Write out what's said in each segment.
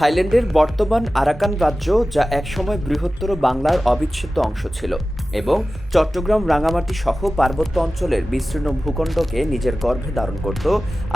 থাইল্যান্ডের বর্তমান আরাকান রাজ্য, যা একসময় বৃহত্তর বাংলার অবিচ্ছেদ্য অংশ ছিল, এবং চট্টগ্রাম রাঙামাটি সহ পার্বত্য অঞ্চলের বিস্তীর্ণ ভূখণ্ডকে নিজের গর্ভে ধারণ করত,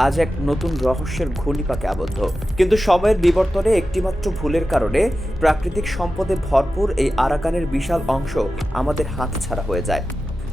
আজ এক নতুন রহস্যের ঘূর্ণিপাকে আবদ্ধ। কিন্তু সময়ের বিবর্তনে একটিমাত্র ভুলের কারণে প্রাকৃতিক সম্পদে ভরপুর এই আরাকানের বিশাল অংশ আমাদের হাতছাড়া হয়ে যায়।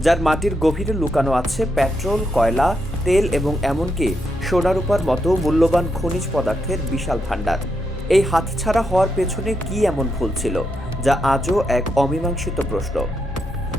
যার মাটির গভীরে লুকানো আছে পেট্রোল, কয়লা, তেল এবং এমনকি সোনারূপার মতো মূল্যবান খনিজ পদার্থের বিশাল ভাণ্ডার। এই হাতছাড়া হওয়ার পেছনে কি এমন ভুল ছিল, যা আজও এক অমীমাংসিত প্রশ্ন?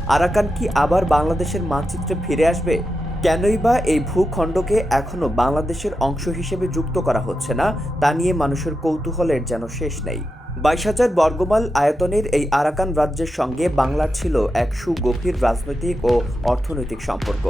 আরাকান কি আবার বাংলাদেশের মানচিত্রে ফিরে আসবে? কেনই বা এই ভূখণ্ডকে এখনও বাংলাদেশের অংশ হিসেবে যুক্ত করা হচ্ছে না, তা নিয়ে মানুষের কৌতূহলের যেন শেষ নেই। বাইশ হাজার বর্গমাল আয়তনের এই আরাকান রাজ্যের সঙ্গে বাংলার ছিল এক সুগভীর রাজনৈতিক ও অর্থনৈতিক সম্পর্ক।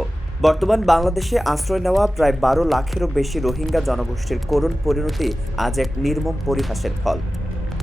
বর্তমান বাংলাদেশে আশ্রয় নেওয়া প্রায় বারো লাখেরও বেশি রোহিঙ্গা জনগোষ্ঠীর করুণ পরিণতি আজ এক নির্মম পরিহাসের ফল।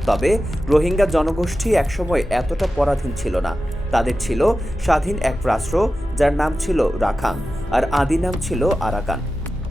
তবে রোহিঙ্গা জনগোষ্ঠী একসময় এতটা পরাধীন ছিল না। তাদের ছিল স্বাধীন এক রাষ্ট্র, যার নাম ছিল রাখাং আর আদি নাম ছিল আরাকান।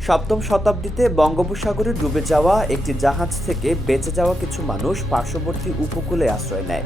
সপ্তম শতাব্দীতে বঙ্গোপসাগরে ডুবে যাওয়া একটি জাহাজ থেকে বেঁচে যাওয়া কিছু মানুষ পার্শ্ববর্তী উপকূলে আশ্রয় নেয়।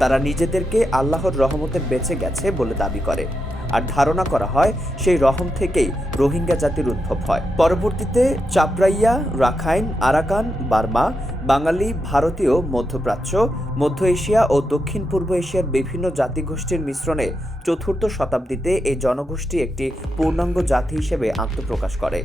তারা নিজেদেরকে আল্লাহর রহমতে বেঁচে গেছে বলে দাবি করে। আর ধারণা করা হয় সেই রহম থেকেই রোহিঙ্গা জাতির উদ্ভব হয়। পরবর্তীতে চাপরাইয়া, রাখাইন, আরাকান, বার্মা, বাঙালি, ভারতীয়, মধ্যপ্রাচ্য, মধ্য এশিয়া ও দক্ষিণ পূর্ব এশিয়ার বিভিন্ন জাতিগোষ্ঠীর মিশ্রণে চতুর্থ শতাব্দীতে এই জনগোষ্ঠী একটি পূর্ণাঙ্গ জাতি হিসেবে আত্মপ্রকাশ করে।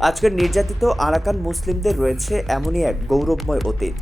আজকের নির্যাতিত আরাকান মুসলিমদের রয়েছে এমনই এক গৌরবময় অতীত।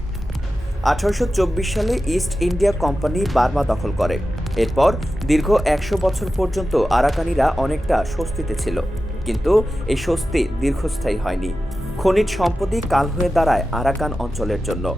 আঠারোশো চব্বিশ সালে ইস্ট ইন্ডিয়া কোম্পানি বার্মা দখল করে। এরপর দীর্ঘ একশো বছর পর্যন্ত আরাকানিরা অনেকটা স্বস্তিতে ছিল। কিন্তু এই স্বস্তি দীর্ঘস্থায়ী হয়নি। খনিজ সম্পদই কাল হয়ে দাঁড়ায় আরাকান অঞ্চলের জন্য।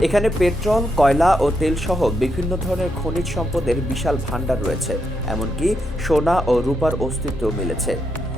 এখানে পেট্রোল, কয়লা ও তেলসহ বিভিন্ন ধরনের খনিজ সম্পদের বিশাল ভাণ্ডার রয়েছে, এমনকি সোনা ও রূপার অস্তিত্ব মিলেছে।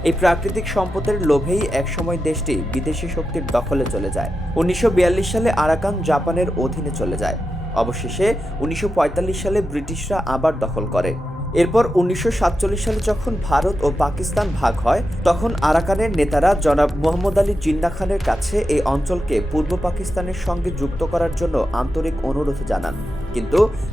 এই প্রাকৃতিক সম্পদের লোভেই একসময় দেশটি বিদেশি শক্তির দখলে চলে যায়। উনিশশো বিয়াল্লিশ সালে আরাকান জাপানের অধীনে চলে যায়। অবশেষে উনিশশো পঁয়তাল্লিশ সালে ব্রিটিশরা আবার দখল করে। এরপর উনিশশো সাতচল্লিশ সালে যখন ভারত ও পাকিস্তান ভাগ হয়, তখন আরাকানের নেতারা জনাব মোহাম্মদ আলী জিন্না খানের কাছে এই অঞ্চলকে পূর্ব পাকিস্তানের সঙ্গে যুক্ত করার জন্য আন্তরিক অনুরোধ জানান। কিন্তু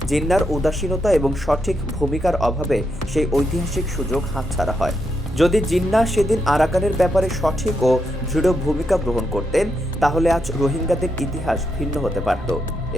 জিন্নার উদাসীনতা এবং সঠিক ভূমিকার অভাবে সেই ঐতিহাসিক সুযোগ হাতছাড়া হয়। যদি জিন্না সেদিন আরাকানের ব্যাপারে সঠিক ও দৃঢ় ভূমিকা গ্রহণ করতেন, তাহলে আজ রোহিঙ্গাদের ইতিহাস ভিন্ন হতে পারত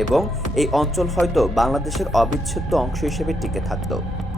এবং এই অঞ্চল হয়তো বাংলাদেশের অবিচ্ছেদ্য অংশ হিসেবে টিকে থাকত।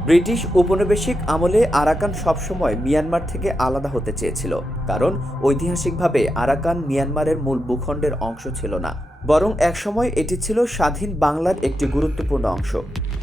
ব্রিটিশ উপনিবেশিক আমলে আরাকান সবসময় মিয়ানমার থেকে আলাদা হতে চেয়েছিল, কারণ ঐতিহাসিকভাবে আরাকান মিয়ানমারের মূল ভূখণ্ডের অংশ ছিল না। বরং একসময় এটি ছিল স্বাধীন বাংলার একটি গুরুত্বপূর্ণ অংশ।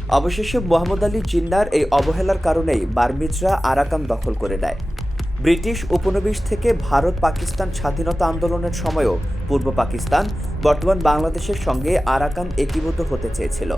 অবশেষে মোহাম্মদ আলী জিন্নার এই অবহেলার কারণেই বার্মিজরা আরাকান দখল করে নেয়। ব্রিটিশ উপনিবেশ থেকে ভারত পাকিস্তান স্বাধীনতা আন্দোলনের সময়ও পূর্ব পাকিস্তান, বর্তমান বাংলাদেশের সঙ্গে আরাকান একীভূত হতে চেয়েছিল।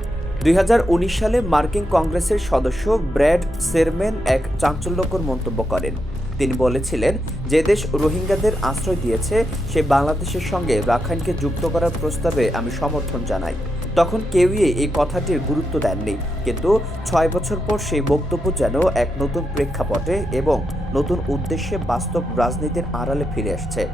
দুই হাজার উনিশ সালে মার্কিন কংগ্রেসের সদস্য ব্র্যাড সেরম্যান এক চাঞ্চল্যকর মন্তব্য করেন। তিনি বলেছিলেন, যে দেশ রোহিঙ্গাদের আশ্রয় দিয়েছে, সে বাংলাদেশের সঙ্গে রাখাইনকে যুক্ত করার প্রস্তাবে আমি সমর্থন জানাই। তখন কেউই এই কথাটির গুরুত্ব দেননি, কিন্তু ছয় বছর পর সেই বক্তব্য যেন এক নতুন প্রেক্ষাপটে এবং নতুন উদ্দেশ্যে বাস্তব রাজনীতির আড়ালে ফিরে আসছে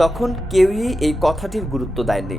তখন কেউই এই কথাটির গুরুত্ব দেয়নি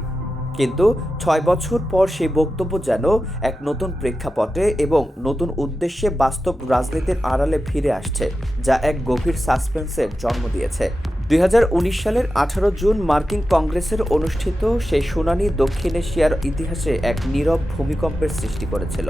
কিন্তু ছয় বছর পর সেই বক্তব্য যেন এক নতুন প্রেক্ষাপটে এবং নতুন উদ্দেশ্যে বাস্তব রাজনীতির আড়ালে ফিরে আসছে, যা এক গভীর সাসপেন্সের জন্ম দিয়েছে। দুই হাজার উনিশ সালের আঠারো জুন মার্কিন কংগ্রেসের অনুষ্ঠিত সেই শুনানি দক্ষিণ এশিয়ার ইতিহাসে এক নীরব ভূমিকম্পের সৃষ্টি করেছিল।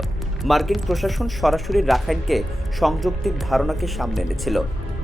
মার্কিন প্রশাসন সরাসরি রাখাইনকে সংযুক্তিক ধারণাকে সামনে এনেছিল।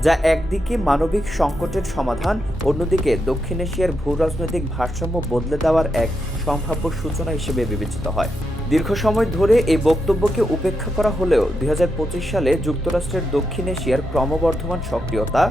যা একদিকে মানবিক সংকটের সমাধান, অন্যদিকে দক্ষিণ এশিয়ার ভূ রাজনৈতিক ভারসাম্য বদলে দেওয়ার এক সম্ভাব্য সূচনা হিসেবে বিবেচিত হয়। দীর্ঘ সময় ধরে এই বক্তব্যকে উপেক্ষা করা হলেও দুই হাজার পঁচিশ সালে যুক্তরাষ্ট্রের দক্ষিণ এশিয়ার ক্রমবর্ধমান সক্রিয়তা,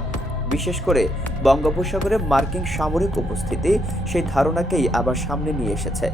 বিশেষ করে বঙ্গোপসাগরে মার্কিন সামরিক উপস্থিতি, সেই ধারণাকেই আবার সামনে নিয়ে এসেছে।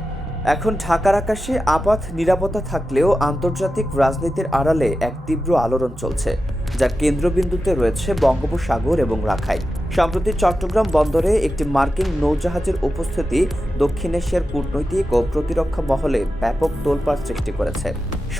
এখন ঢাকার আকাশে আপাত নিরাপত্তা থাকলেও আন্তর্জাতিক রাজনীতির আড়ালে এক তীব্র আলোড়ন চলছে। যার কেন্দ্রবিন্দুতে রয়েছে বঙ্গোপসাগর এবং রাখাইন সম্প্রতি চট্টগ্রাম বন্দরে একটি মার্কিন নৌজাহাজের উপস্থিতি দক্ষিণ এশিয়ার কূটনৈতিক ও প্রতিরক্ষা মহলে ব্যাপক তোলপাড় সৃষ্টি করেছে।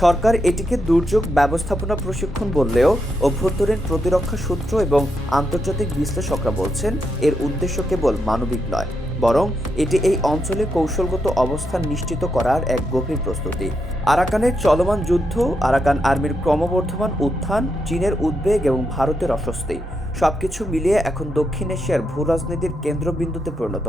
সরকার এটিকে দুর্যোগ ব্যবস্থাপনা প্রশিক্ষণ বললেও অভ্যন্তরীণ প্রতিরক্ষা সূত্র এবং আন্তর্জাতিক বিশ্লেষকরা বলছেন, এর উদ্দেশ্য কেবল মানবিক নয়, বরং এটি এই অঞ্চলে কৌশলগত অবস্থান নিশ্চিত করার এক গভীর প্রস্তুতি। আরাকানের চলমান যুদ্ধ, আরাকান আর্মির ক্রমবর্ধমান উত্থান, চীনের উদ্বেগ এবং ভারতের অস্বস্তি। সবকিছু মিলিয়ে এখন দক্ষিণ এশিয়ার ভূ রাজনীতির কেন্দ্রবিন্দুতে পরিণত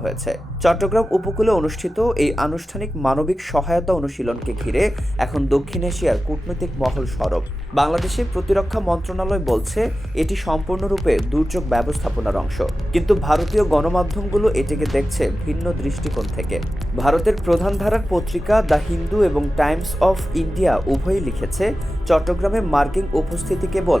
হয়েছে। চট্টগ্রাম উপকূলে অনুষ্ঠিত এই আনুষ্ঠানিক মানবিক সহায়তা অনুশীলনকে ঘিরে এখন দক্ষিণ এশিয়ার কূটনৈতিক মহল সরব। বাংলাদেশের প্রতিরক্ষা মন্ত্রণালয় বলছে, এটি সম্পূর্ণরূপে দুর্যোগ ব্যবস্থাপনার অংশ। কিন্তু ভারতীয় গণমাধ্যমগুলো এটিকে দেখছে ভিন্ন দৃষ্টিকোণ থেকে। ভারতের প্রধান ধারার পত্রিকা দ্য হিন্দু এবং টাইমস অফ ইন্ডিয়া উভয়ই লিখেছে, চট্টগ্রামে মার্কিন উপস্থিতি কেবল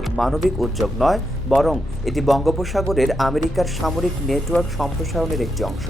মানবিক উদ্যোগ নয়, বরং এটি বঙ্গোপসাগরের আমেরিকার সামরিক নেটওয়ার্ক সম্প্রসারণের একটি অংশ।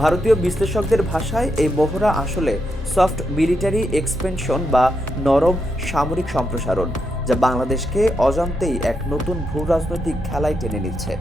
ভারতীয় বিশ্লেষকদের ভাষায় এই মহড়া আসলে সফট মিলিটারি এক্সপেনশন বা নরম সামরিক সম্প্রসারণ, যা বাংলাদেশকে অজান্তেই এক নতুন ভূ রাজনৈতিক খেলায় টেনে নিচ্ছে।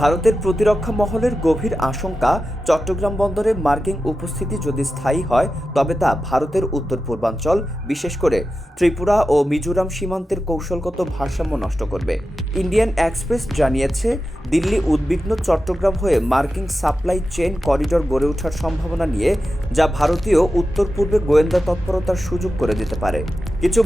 ভারতের প্রতিরক্ষা মহলের গভীর আশঙ্কা, চট্টগ্রাম বন্দরে মার্কিন উপস্থিতি যদি স্থায়ী হয়, তবে তা ভারতের উত্তর পূর্বাঞ্চল, বিশেষ করে ত্রিপুরা ও মিজোরাম সীমান্তের কৌশলগত ভারসাম্য নষ্ট করবে। ইন্ডিয়ান এক্সপ্রেস জানিয়েছে, দিল্লি উদ্বিগ্ন চট্টগ্রাম হয়ে মার্কিন সাপ্লাই চেইন করিডর গড়ে ওঠার সম্ভাবনা নিয়ে যা ভারতীয় উত্তর পূর্বে গোয়েন্দা তৎপরতার সুযোগ করে দিতে পারে। কিছু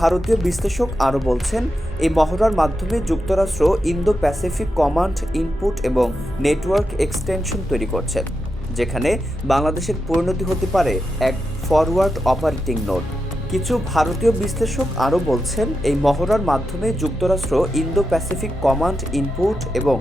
ভারতীয় বিশ্লেষক আরও বলছেন, এই মহড়ার মাধ্যমে যুক্তরাষ্ট্র ইন্দো প্যাসিফিক কমান্ড, ইনপুট এবং নেটওয়ার্ক এক্সটেনশন তৈরি করছে যেখানে বাংলাদেশের পরিণতি হতে পারে এক ফরওয়ার্ড অপারেটিং নোট কিছু ভারতীয় বিশ্লেষক আরও বলছেন, এই মহড়ার মাধ্যমে যুক্তরাষ্ট্র ইন্দো প্যাসিফিক কমান্ড, ইনপুট এবং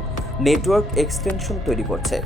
নেটওয়ার্ক এক্সটেনশন তৈরি করছে,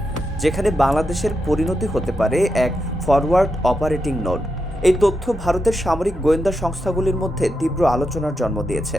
যেখানে বাংলাদেশের পরিণতি হতে পারে এক ফরওয়ার্ড অপারেটিং নোড। এই তথ্য ভারতের সামরিক গোয়েন্দা সংস্থাগুলির মধ্যে তীব্র আলোচনার জন্ম দিয়েছে।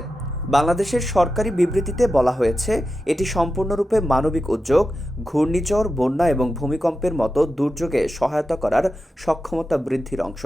বাংলাদেশের সরকারি বিবৃতিতে বলা হয়েছে, এটি সম্পূর্ণরূপে মানবিক উদ্যোগ, ঘূর্ণিঝড়, বন্যা এবং ভূমিকম্পের মতো দুর্যোগে সহায়তা করার সক্ষমতা বৃদ্ধির অংশ।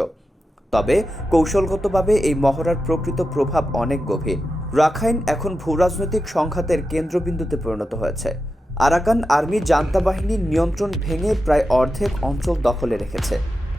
তবে, কৌশলগতভাবে এই মহড়ার প্রকৃত প্রভাব অনেক গভীর। রাখাইন এখন ভূরাজনৈতিক সংঘাতের কেন্দ্রবিন্দুতে পরিণত হয়েছে। আরাকান আর্মি জান্তা বাহিনীর নিয়ন্ত্রণ ভেঙে প্রায় অর্ধেক অঞ্চল দখলে রেখেছে।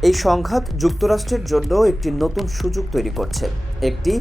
এই সংঘাত যুক্তরাষ্ট্রের জন্য একটি নতুন সুযোগ তৈরি করছে। একটি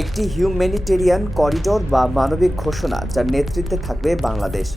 একটি হিউম্যানিটেরিয়ান করিডোর বা মানবিক ঘোষণা যার নেতৃত্বে থাকবে বাংলাদেশ।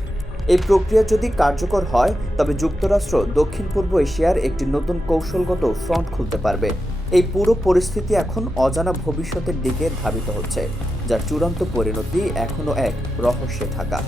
এই প্রক্রিয়া যদি কার্যকর হয়, তবে যুক্তরাষ্ট্র দক্ষিণ পূর্ব এশিয়ার একটি নতুন কৌশলগত ফ্রন্ট খুলতে পারবে। এই পুরো পরিস্থিতি এখন অজানা ভবিষ্যতের দিকে ধাবিত হচ্ছে, যার চূড়ান্ত পরিণতি এখনও এক রহস্যে থাকা।